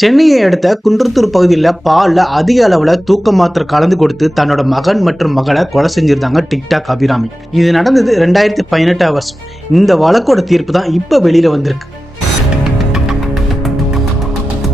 சென்னையை அடுத்த குன்றத்தூர் பகுதியில் பாலில் அதிக அளவில் தூக்க மாத்திரை கலந்து கொடுத்து தன்னோட மகன் மற்றும் மகளை கொலை செஞ்சிருந்தாங்க டிக்டாக் அபிராமி. இது நடந்தது ரெண்டாயிரத்தி பதினெட்டு வருஷம். இந்த வழக்கோட தீர்ப்பு தான் இப்போ வெளியில் வந்திருக்கு.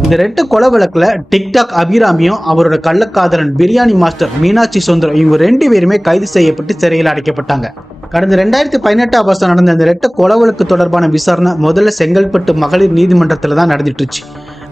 இந்த ரெட்டு கொலை வழக்கில் டிக்டாக் அபிராமியும் அவரோட கள்ளக்காதலன் பிரியாணி மாஸ்டர் மீனாட்சி சுந்தரம் இவங்க ரெண்டு பேருமே கைது செய்யப்பட்டு சிறையில் அடைக்கப்பட்டாங்க. கடந்த ரெண்டாயிரத்தி பதினெட்டாம் வருஷம் நடந்த இந்த ரெட்ட கொலை வழக்கு தொடர்பான விசாரணை முதல்ல செங்கல்பட்டு மகளிர் நீதிமன்றத்தில் தான் நடந்துட்டு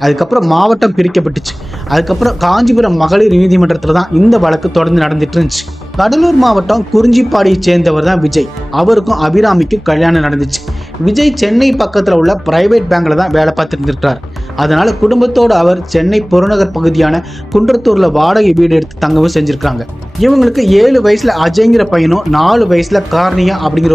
அதுக்கப்புறம் மாவட்டம் பிரிக்கப்பட்டுச்சு. அதுக்கப்புறம் காஞ்சிபுரம் மகளிர் நீதிமன்றத்தில் தான் இந்த வழக்கு தொடர்ந்து நடந்துட்டு இருந்துச்சு. கடலூர் மாவட்டம் குறிஞ்சிப்பாடியை சேர்ந்தவர் தான் விஜய். அவருக்கும் அபிராமிக்கும் கல்யாணம் நடந்துச்சு. விஜய் சென்னை பக்கத்தில் உள்ள பிரைவேட் பேங்கில் தான் வேலை பார்த்துருந்துருக்கிறார் இருந்திருக்கார் அதனால குடும்பத்தோடு அவர் சென்னை புறநகர் பகுதியான குன்றத்தூரில் வாடகை வீடு எடுத்து தங்கவும் செஞ்சிருக்காங்க. இவங்களுக்கு ஏழு வயசில் அஜய்ங்கிற பையனும் நாலு வயசில் கார்னியா அப்படிங்கிற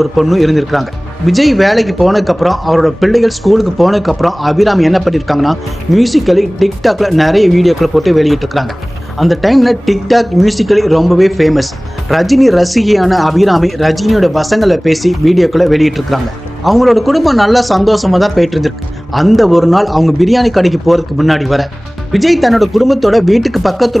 ஒரு பொண்ணும் இருந்திருக்காங்க. விஜய் வேலைக்கு போனதுக்கப்புறம் அவரோட பிள்ளைகள் ஸ்கூலுக்கு போனதுக்கப்புறம் அபிராமி என்ன பண்ணியிருக்காங்கன்னா மியூசிக்கலி டிக்டாக்ல நிறைய வீடியோக்களை போட்டு வெளியிட்டிருக்காங்க அந்த டைமில் டிக்டாக் மியூசிக்கலி ரொம்பவே ஃபேமஸ் ரஜினி ரசிகையான அபிராமி ரஜினியோட வசங்களை பேசி வீடியோக்களை வெளியிட்டிருக்காங்க அவங்களோட குடும்பம் நல்லா சந்தோஷமாக தான் போயிட்டு இருந்திருக்கு. அந்த ஒரு நாள் அவங்க பிரியாணி கடைக்கு போகிறதுக்கு முன்னாடி வர விஜய் தன்னோட குடும்பத்தோட வீட்டுக்கு பக்கத்தில்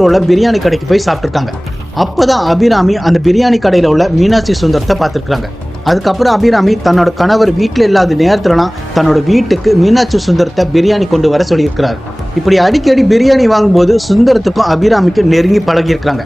உள்ள பிரியாணி கடைக்கு போய் சாப்பிட்ருக்காங்க அப்போ தான் அபிராமி அந்த பிரியாணி கடையில் உள்ள மீனாட்சி சுந்தரத்தை பார்த்துருக்காங்க அதுக்கப்புறம் அபிராமி தன்னோட கணவர் வீட்டில் இல்லாத நேரத்துலலாம் தன்னோட வீட்டுக்கு மீனாட்சி சுந்தரத்தை பிரியாணி கொண்டு வர சொல்லியிருக்கிறார். இப்படி அடிக்கடி பிரியாணி வாங்கும்போது சுந்தரத்துக்கும் அபிராமிக்கும் நெருங்கி பழகியிருக்கிறாங்க.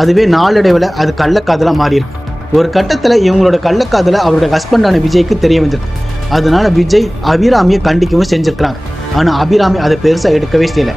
அதுவே நாளடைவில் அது கள்ளக்காதலாக மாறியிருக்கு. ஒரு கட்டத்தில் இவங்களோட கள்ளக்காதலை அவரோட ஹஸ்பண்டான விஜய்க்கு தெரிய வந்திருக்கு. அதனால விஜய் அபிராமியை கண்டிக்கவும் செஞ்சிருக்கிறாங்க. ஆனால் அபிராமி அதை பெருசாக எடுக்கவே செய்யலை.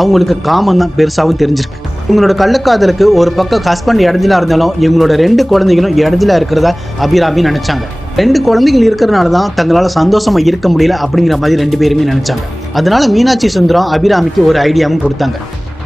அவங்களுக்கு காமம் தான் பெருசாகவும் தெரிஞ்சிருக்கு. உங்களோட கள்ளக்காதலுக்கு ஒரு பக்கம் ஹஸ்பண்ட் இடஞ்சிலா இருந்தாலும் இவங்களோட ரெண்டு குழந்தைகளும் இடஞ்சிலா இருக்கிறதா அபிராமி நினச்சாங்க. ரெண்டு குழந்தைகள் இருக்கிறனால தான் தங்களால் சந்தோஷமாக இருக்க முடியல அப்படிங்கிற மாதிரி ரெண்டு பேருமே நினச்சாங்க. அதனால மீனாட்சி சுந்தரம் அபிராமிக்கு ஒரு ஐடியாவும் கொடுத்தாங்க.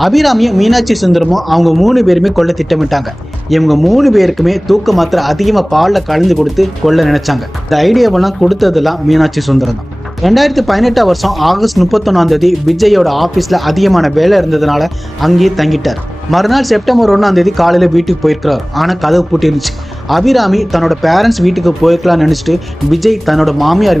அபிராமியும் மீனாட்சி சுந்தரமும் அவங்க மூணு பேருமே கொல்ல திட்டமிட்டாங்க. இவங்க மூணு பேருக்குமே தூக்க மாத்திரை அதிகமாக பாலில் கலந்து கொடுத்து கொல்ல நினைச்சாங்க. இந்த ஐடியாவெல்லாம் கொடுத்ததெல்லாம் மீனாட்சி சுந்தரம் தான் ரெண்டாயிரத்தி பதினெட்டாம் வருஷம் ஆகஸ்ட் முப்பத்தொன்னாம் தேதி விஜயோட ஆஃபீஸில் அதிகமான வேலை இருந்ததுனால அங்கேயே தங்கிட்டார். மறுநாள் செப்டம்பர் ஒன்றாம் தேதி காலையில் வீட்டுக்கு போயிருக்கிறார். ஆனால் கதவு பூட்டிருந்துச்சு. அபிராமி தன்னோட பேரண்ட்ஸ் வீட்டுக்கு போயிருக்கலாம்னு நினச்சிட்டு விஜய் தன்னோட மாமியார்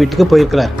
வீட்டுக்கு போயிருக்கிறார்.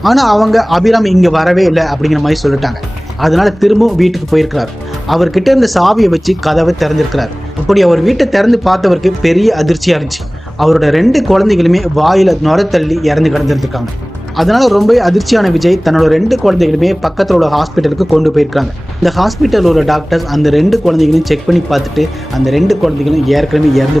ஆனால் அவங்க அபிராமி இங்கே வரவே இல்லை அப்படிங்கிற மாதிரி சொல்லிட்டாங்க. அதனால திரும்பவும் வீட்டுக்கு போயிருக்கிறார். அவர்கிட்ட இருந்த சாவியை வச்சு கதவை திறந்திருக்கிறார். அப்படி அவர் வீட்டை திறந்து பார்த்தவருக்கு பெரிய அதிர்ச்சியாக இருந்துச்சு. அவரோட ரெண்டு குழந்தைகளுமே வாயில நுர தள்ளி இறந்து கிடந்திருந்துருக்காங்க. அதனால ரொம்ப அதிர்ச்சியான விஜய் தன்னோட ரெண்டு குழந்தைகளுமே பக்கத்தில் உள்ள ஹாஸ்பிட்டலுக்கு கொண்டு போயிருக்காங்க. இந்த ஹாஸ்பிட்டல் உள்ள டாக்டர்ஸ் அந்த ரெண்டு குழந்தைகளையும் செக் பண்ணி பார்த்துட்டு அந்த ரெண்டு குழந்தைகளும் ஏற்கனவே இறந்து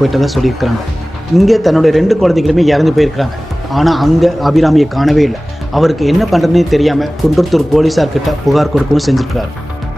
போயிட்டதா சொல்லியிருக்கிறாங்க. இங்கே தன்னோட ரெண்டு குழந்தைகளுமே இறந்து போயிருக்கிறாங்க. ஆனால் அங்கே அபிராமியை காணவே இல்லை. அவருக்கு என்ன பண்ணுறதுனே தெரியாமல் குன்றத்தூர் போலீஸார் கிட்ட புகார் கொடுக்கவும் செஞ்சிருக்கிறார்.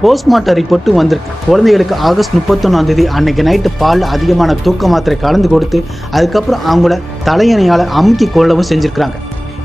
போஸ்ட்மார்ட்டம் ரிப்போர்ட்டும் வந்திருக்கு. குழந்தைகளுக்கு ஆகஸ்ட் முப்பத்தொன்னாம் தேதி அன்னைக்கு நைட்டு பாலில் அதிகமான தூக்க மாத்திரை கலந்து கொடுத்து அதுக்கப்புறம் அவங்கள தலையணையால் அமுக்கி கொள்ளவும் செஞ்சுருக்கிறாங்க.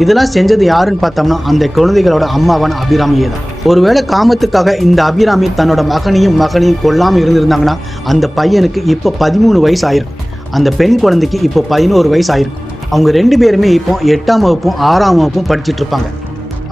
இதெல்லாம் செஞ்சது யாருன்னு பார்த்தோம்னா அந்த குழந்தைகளோட அம்மாவான அபிராமியே தான். ஒருவேளை காமத்துக்காக இந்த அபிராமி தன்னோட மகனையும் மகனையும் கொல்லாமல் இருந்திருந்தாங்கன்னா அந்த பையனுக்கு இப்போ பதிமூணு வயசு ஆயிருக்கும் அந்த பெண் குழந்தைக்கு இப்போ பதினோரு வயசு ஆயிருக்கும் அவங்க ரெண்டு பேருமே இப்போ எட்டாம் வகுப்பும் ஆறாம் வகுப்பும் படிச்சுட்டு இருப்பாங்க.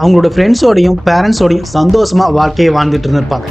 அவங்களோட ஃப்ரெண்ட்ஸோடையும் பேரண்ட்ஸோடையும் சந்தோஷமாக வாழ்க்கையை வாழ்ந்துட்டு இருந்திருப்பாங்க.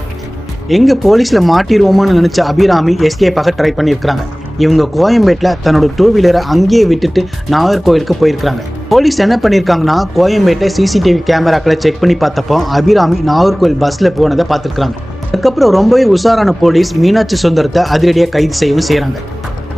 எங்கே போலீஸில் மாட்டிடுவோமோன்னு நினச்ச அபிராமி எஸ்கேப்பாக ட்ரை பண்ணியிருக்கிறாங்க. இவங்க கோயம்பேட்டில் தன்னோட டூ வீலரை அங்கேயே விட்டுட்டு நாகர்கோவிலுக்கு போயிருக்கிறாங்க. போலீஸ் என்ன பண்ணியிருக்காங்கன்னா கோயம்பேட்டை சிசிடிவி கேமராக்களை செக் பண்ணி பார்த்தப்போ அபிராமி நாகர்கோவில் பஸ்ஸில் போனதை பார்த்துருக்காங்க அதுக்கப்புறம் ரொம்பவே உஷாரான போலீஸ் மீனாட்சி சுந்தரத்தை அதிரடியாக கைது செய்யவும் செய்கிறாங்க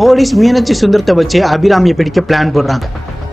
போலீஸ் மீனாட்சி சுந்தரத்தை வச்சு அபிராமியை பிடிக்க பிளான் போடுறாங்க.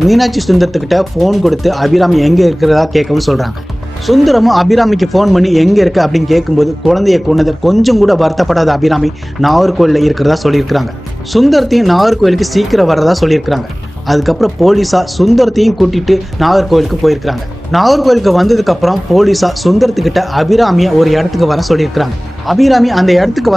மீனாட்சி சுந்தரத்துக்கிட்ட ஃபோன் கொடுத்து அபிராமி எங்கே இருக்கிறதா கேட்கவும் சொல்கிறாங்க சுந்தரமும் அபிராமிக்கு ஃபோன் பண்ணி எங்கே இருக்கு? அப்படின்னு கேட்கும்போது குழந்தைய கொண்டது கொஞ்சம் கூட வருத்தப்படாத அபிராமி நாகர்கோவிலில் இருக்கிறதா சொல்லியிருக்கிறாங்க. சுந்தரத்தையும் நாகர்கோவிலுக்கு சீக்கிரம் வர்றதா சொல்லியிருக்கிறாங்க. அதுக்கப்புறம் போலீஸாக சுந்தரத்தையும் கூட்டிட்டு நாகர்கோவிலுக்கு போயிருக்கிறாங்க. நாகர்கோவிலுக்கு வந்ததுக்கப்புறம் போலீஸாக சுந்தரத்துக்கிட்ட அபிராமியை ஒரு இடத்துக்கு வர சொல்லியிருக்கிறாங்க. அபிராமி அந்த இடத்துக்கு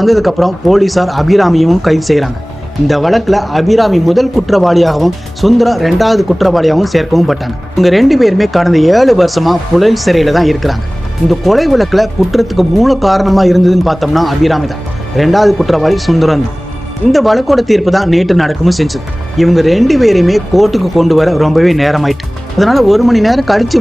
வந்ததுக்கப்புறம் போலீஸார் அபிராமியும் கைது செய்கிறாங்க. இந்த வழக்கில் அபிராமி முதல் குற்றவாளியாகவும் சுந்தரம் ரெண்டாவது குற்றவாளியாகவும் சேர்க்கவும் பட்டாங்க. இவங்க ரெண்டு பேருமே கடந்த ஏழு வருஷமாக புழல் சிறையில் தான் இருக்கிறாங்க. இந்த கொலை வழக்கில் குற்றத்துக்கு மூல காரணமாக இருந்ததுன்னு பார்த்தோம்னா அபிராமி தான். ரெண்டாவது குற்றவாளி சுந்தரம் தான். இந்த வழக்கோட தீர்ப்பு தான் நேற்று நடக்கவும் செஞ்சது. இவங்க ரெண்டு பேரையுமே கோர்ட்டுக்கு கொண்டு வர ரொம்பவே நேரமாயிட்டு. அதனால ஒரு மணி நேரம் கழிச்சு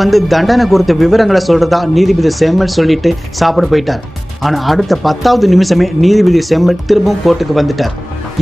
வந்து தண்டனை குறித்த விவரங்களை சொல்றதா நீதிபதி செம்மல் சொல்லிட்டு சாப்பிட போயிட்டார். ஆனால் அடுத்த பத்தாவது நிமிஷமே நீதிபதி செம்மல் திரும்பவும் கோர்ட்டுக்கு வந்துட்டார்.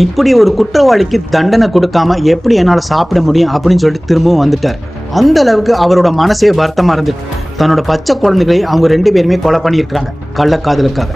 இப்படி ஒரு குற்றவாளிக்கு தண்டனை கொடுக்காம எப்படி என்னால் சாப்பிட முடியும் அப்படின்னு சொல்லிட்டு திரும்பவும் வந்துட்டார். அந்த அளவுக்கு அவரோட மனசே வருத்தமாக இருந்துட்டு. தன்னோட பச்சை குழந்தைகளை அவங்க ரெண்டு பேருமே கொலை பண்ணியிருக்கிறாங்க கள்ளக்காதலுக்காக.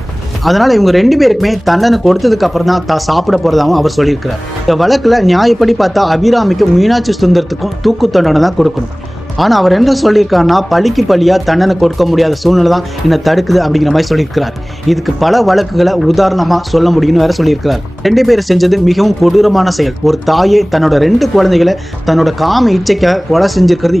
அதனால இவங்க ரெண்டு பேருக்குமே தண்டனை கொடுத்ததுக்கு அப்புறம் தான் தான் சாப்பிட போறதாகவும் அவர் சொல்லியிருக்கிறார். இந்த வழக்கில் நியாயப்படி பார்த்தா அபிராமிக்கும் மீனாட்சி சுந்தரத்துக்கும் தூக்கு தண்டனை தான் கொடுக்கணும். ஆனால் அவர் என்ன சொல்லியிருக்காருன்னா பழிக்கு பழியா தண்டனை கொடுக்க முடியாத சூழ்நிலை தான் என்னை தடுக்குது அப்படிங்கிற மாதிரி சொல்லியிருக்கிறார். இதுக்கு பல வழக்குகளை உதாரணமாக சொல்ல முடியும்னு வேற சொல்லியிருக்கிறார். ரெண்டு பேரும் செஞ்சது மிகவும் கொடூரமான செயல். ஒரு தாயே தன்னோட ரெண்டு குழந்தைகளை தன்னோட காம இச்சைக்காக கொலை செஞ்சிருக்கிறது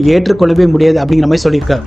ஏற்றுக்கொள்ளவே முடியாது அப்படிங்கிற மாதிரி சொல்லியிருக்காரு.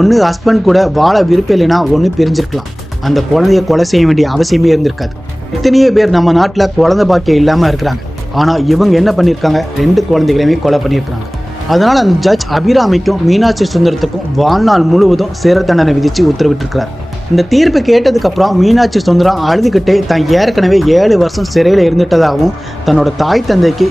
ஒன்று ஹஸ்பண்ட் கூட வாழ விருப்பம் இல்லைன்னா ஒன்று பிரிஞ்சிருக்கலாம். அந்த குழந்தைய கொலை செய்ய வேண்டிய அவசியமே இருந்திருக்காது. எத்தனையோ பேர் நம்ம நாட்டில் குழந்தை பாக்கியம் இல்லாமல் இருக்கிறாங்க. ஆனால் இவங்க என்ன பண்ணியிருக்காங்க ரெண்டு குழந்தைகளையுமே கொலை பண்ணியிருக்காங்க அதனால் அந்த ஜட்ஜ் அபிராமிக்கும் மீனாட்சி சுந்தரத்துக்கும் வாழ்நாள் முழுவதும் சிறை தண்டனை விதித்து உத்தரவிட்டிருக்கிறார். இந்த தீர்ப்பு கேட்டதுக்கப்புறம் மீனாட்சி சுந்தரம் அழுதுகிட்டே தான் ஏற்கனவே ஏழு வருஷம் சிறையில் இருந்துட்டதாகவும் தன்னோட தாய் தந்தைக்கு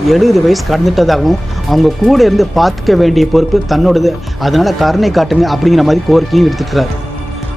எழுபது வயசு கடந்துட்டதாகவும் அவங்க கூட இருந்து பார்த்துக்க வேண்டிய பொறுப்பு தன்னோடது. அதனால் கருணை காட்டுங்க அப்படிங்கிற மாதிரி கோரிக்கையும் விடுத்துக்கிறார்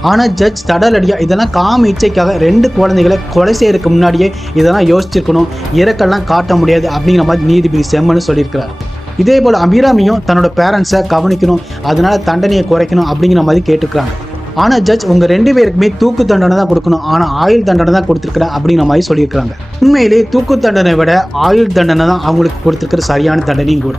ஆனால் ஜட்ஜ் தடலடியா இதெல்லாம் காம இச்சைக்காக ரெண்டு குழந்தைகளை கொலை செய்யறதுக்கு முன்னாடியே இதெல்லாம் யோசிச்சிருக்கணும். இறக்கெல்லாம் காட்ட முடியாது அப்படிங்கிற மாதிரி நீதிபதி செம்மன்னு சொல்லியிருக்கிறார். இதே போல் அபிராமியும் தன்னோட பேரண்ட்ஸை கவனிக்கணும். அதனால தண்டனையை குறைக்கணும் அப்படிங்கிற மாதிரி கேட்டுக்கிறாங்க. ஆனால் ஜட்ஜ் உங்கள் ரெண்டு பேருக்குமே தூக்கு தண்டனை தான் கொடுக்கணும். ஆனால் ஆயுள் தண்டனை தான் கொடுத்துருக்குறேன் அப்படிங்கிற மாதிரி சொல்லியிருக்கிறாங்க. உண்மையிலேயே தூக்கு தண்டனை விட ஆயுள் தண்டனை தான் அவங்களுக்கு கொடுத்துருக்கிற சரியான தண்டனையும் கூட.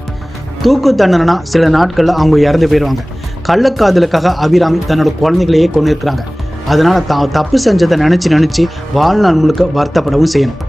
தூக்கு தண்டனைனா சில நாட்களில் அவங்க இறந்து போயிடுவாங்க கள்ளக்காதலுக்காக அபிராமி தன்னோட குழந்தைகளையே கொண்டு இருக்கிறாங்க அதனால் தான் தப்பு செஞ்சதை நினச்சி நினச்சி வாழ்நாள் முழுக்க வருத்தப்படவும் செய்யணும்.